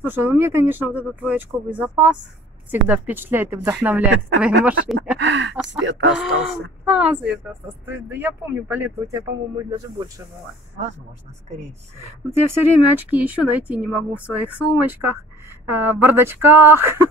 Слушай, ну мне, конечно, вот этот твой очковый запас всегда впечатляет и вдохновляет в твоей машине. Света остался. А, Света остался. Ты- Да я помню, по лету у тебя, по-моему, даже больше было. Возможно, скорее всего. Вот я все время очки еще найти не могу в своих сумочках, э, бардачках.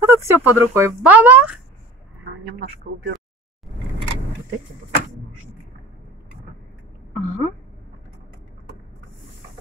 А тут все под рукой. Баба! Ну, немножко уберу. Вот эти будут нужны. Ага.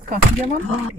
Как я вам? А.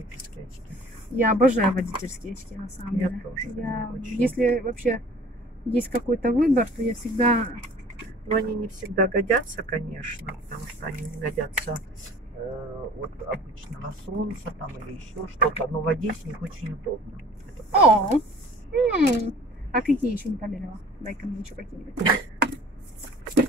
Я обожаю водительские очки, на самом Я деле. тоже, Я- очень. Если вообще есть какой-то выбор, то я всегда... Но они не всегда годятся, конечно, потому что они не годятся э, от обычного солнца там или еще что-то, но в одежде них очень удобно. О! М. А какие еще не померила? Дай-ка мне еще какие-нибудь.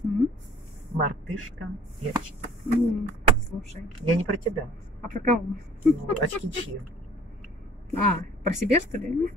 М. Мартышка и очки. М. Слушай, Я не про тебя. а про кого? Ну, очки чьи? А, про себя, что ли?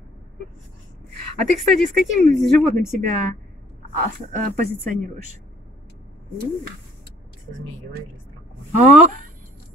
А ты, кстати, с каким животным себя а, э, позиционируешь? Со змеей или с драконом. А,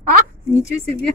а, ничего себе.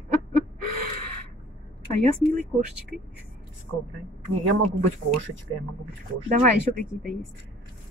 А я с милой кошечкой. С коброй. Не, я могу быть кошечкой, я могу быть кошечкой. Давай, еще какие-то есть.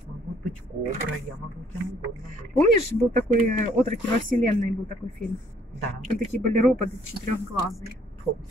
Могу быть коброй, я могу кем угодно быть. Помнишь, был такой э, «Отроки во вселенной» был такой фильм? Да, Там такие были роботы четырехглазые. помню.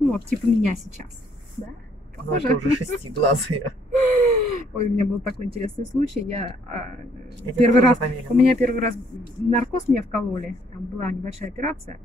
Ну, вот, типа меня сейчас. Да? Но Похоже? это уже шестиглазые. Ой, у меня был такой интересный случай. Я а, Я первый раз. У меня первый раз наркоз меня вкололи, там была небольшая операция.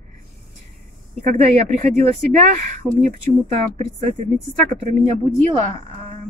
И когда я приходила в себя, у меня почему-то медсестра, которая меня будила, а,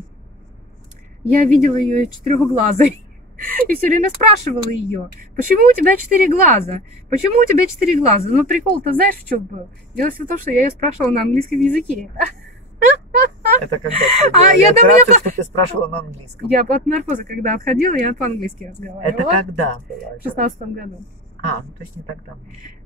я видела ее четырехглазой. И все время спрашивала ее, почему у тебя четыре глаза? Почему у тебя четыре глаза? Ну, прикол-то знаешь, в чем был? Дело все в том, что я ее спрашивала на английском языке. Это когда А, ты я операцию, что ты спрашивала на английском. Я от наркоза, когда отходила, я по-английски Это разговаривала. когда было? В это? шестнадцатом году. А, ну то есть не тогда.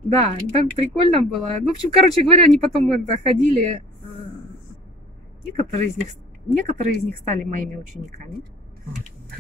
Да, так прикольно было. Ну, в общем, короче говоря, они потом это ходили. э, Некоторые из них, некоторые из них стали моими учениками.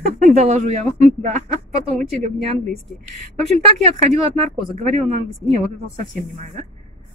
Доложу я вам, да. Потом учили меня английский. В общем, так я отходила от наркоза. Говорила на английском. Не, вот это совсем не мое, да?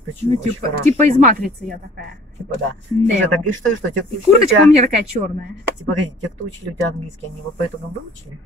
Почему? Ну, типа, типа из матрицы я такая. Типа, да. Нео. Слушай, так и что, и что? Те, кто И курточка тебя- у меня такая черная. Типа, погоди, те, кто учили у тебя английский, они его по итогам выучили?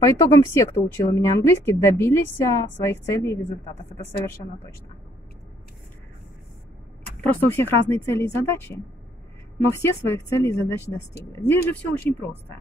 По итогам все, кто учил меня английский, добились а, своих целей и результатов. Это совершенно точно. Просто у всех разные цели и задачи, но все своих целей и задач достигли. Здесь же все очень просто.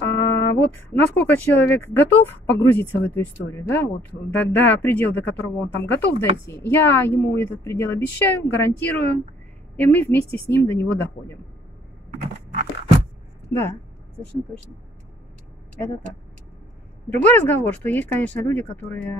А, вот насколько человек готов погрузиться в эту историю, да, вот до, до предела, до которого он там готов дойти, я ему этот предел обещаю, гарантирую, и мы вместе с ним до него доходим. Да, совершенно точно. Это так. Другой разговор, что есть, конечно, люди, которые,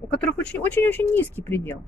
у которых очень-очень-очень низкий предел.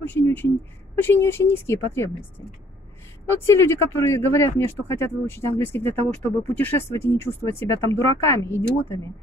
Очень-очень, очень-очень низкие потребности. Вот те люди, которые говорят мне, что хотят выучить английский для того, чтобы путешествовать и не чувствовать себя там дураками, идиотами,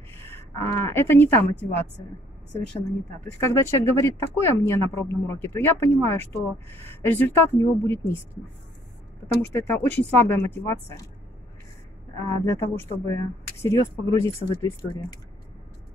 а, это не та мотивация. Совершенно не та. То есть, когда человек говорит такое мне на пробном уроке, то я понимаю, что результат у него будет низким. Потому что это очень слабая мотивация а, для того, чтобы всерьез погрузиться в эту историю.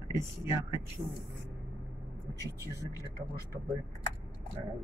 Если я хочу учить язык для того, чтобы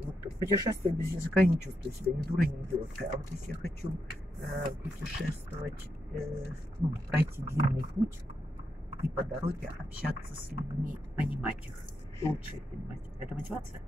вот, путешествовать без языка, я не чувствую себя ни дурой, ни идиоткой. А вот если я хочу э, путешествовать, э, ну, пройти длинный путь и по дороге общаться с людьми, понимать их, лучше понимать, это мотивация?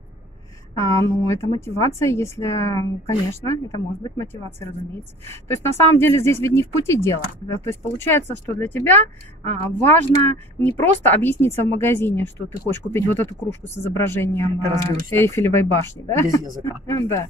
А, ну, это мотивация, если, конечно, это может быть мотивация, разумеется. То есть, на самом деле, здесь ведь не в пути дело. Да, То есть, получается, что для тебя а, важно не просто объясниться в магазине, что ты хочешь купить вот эту кружку с изображением а. Эйфелевой башни, да? Без языка. Да.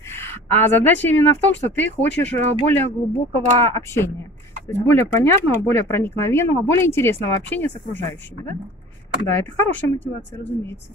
А задача именно в том, что ты хочешь э, более глубокого общения. То есть Да. более понятного, более проникновенного, более интересного общения с окружающими, да? Да, это хорошая мотивация, разумеется.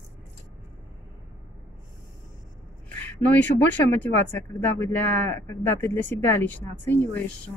Но еще большая мотивация, когда, вы для, когда ты для себя лично оцениваешь, э,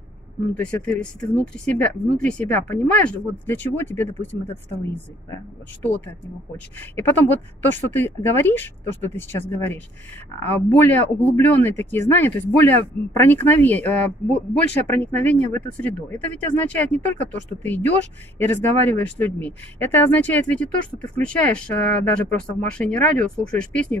Ну, то есть, это, если ты внутри себя, внутри себя понимаешь, вот для чего тебе, допустим, этот второй язык, да, вот что ты от него хочешь. И потом вот то, что ты говоришь, то, что ты сейчас говоришь, а, более углубленные такие знания, то есть более проникновение, большее проникновение в эту среду. Это ведь означает не только то, что ты идешь и разговариваешь с людьми. Это означает ведь и то, что ты включаешь а, даже просто в машине радио, слушаешь песню и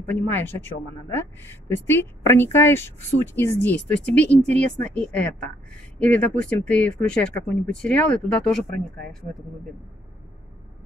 понимаешь, о чем она, да. То есть ты проникаешь в суть и здесь. То есть тебе интересно и это. Или, допустим, ты включаешь какой-нибудь сериал и туда тоже проникаешь в эту глубину.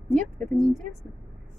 Нет, это не интересно.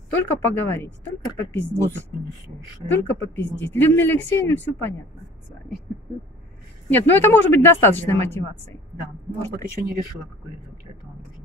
Только поговорить, только попиздеть. Музыку не слушаю. Только попиздеть. Людмила Алексеевна, все понятно с вами. Нет, ну это может быть достаточной мотивацией. Да, может быть, еще не решила, какой язык для этого нужен.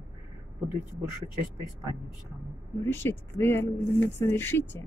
Буду идти большую часть по Испании все равно. Ну решите, вы, Людмила решите.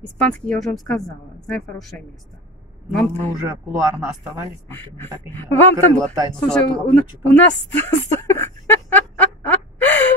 Испанский я уже вам сказала, знаю хорошее место. Вам... Ну, мы уже кулуарно оставались, но ты мне так и не Вам там... тайну Слушай, у, у нас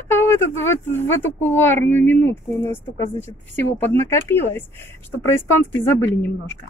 в, этот, в, в эту кулуарную минутку у нас только, значит, всего поднакопилось, что про испанский забыли немножко.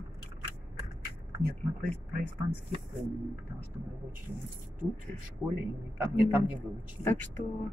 Нет, мы про, про испанский помним, потому что мы выучили в институте, в школе, и там, не, там не выучили. Так что,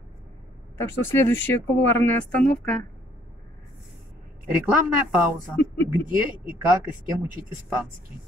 так что следующая кулуарная остановка Рекламная пауза. Где и как и с кем учить испанский?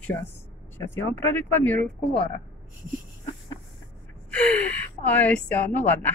Сейчас. Сейчас я вам прорекламирую в куларах. Ай, все, ну ладно.